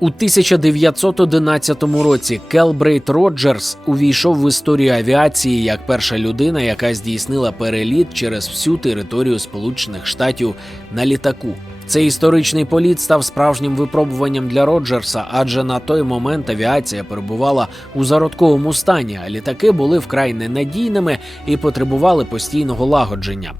У 1911 році Келбрейт Роджерс увійшов в історію авіації як перша людина, яка здійснила переліт через всю територію Сполучених Штатів на літаку. Цей історичний політ став справжнім випробуванням для Роджерса, адже на той момент авіація перебувала у зародковому стані, а літаки були вкрай ненадійними і потребували постійного лагодження.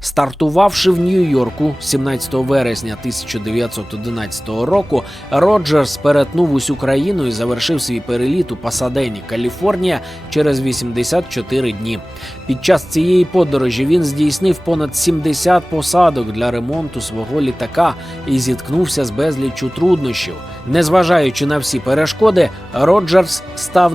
Стартувавши в Нью-Йорку 17 вересня 1911 року, Роджерс перетнув усю країну і завершив свій переліт у Пасадені, Каліфорнія, через 84 дні. Під час цієї подорожі він здійснив понад 70 посадок для ремонту свого літака і зіткнувся з безліччю труднощів. Незважаючи на всі перешкоди, Роджерс став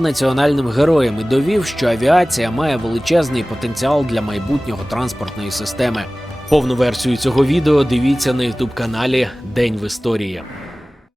національним героєм і довів, що авіація має величезний потенціал для майбутнього транспортної системи. Повну версію цього відео дивіться на ютуб каналі День в історії.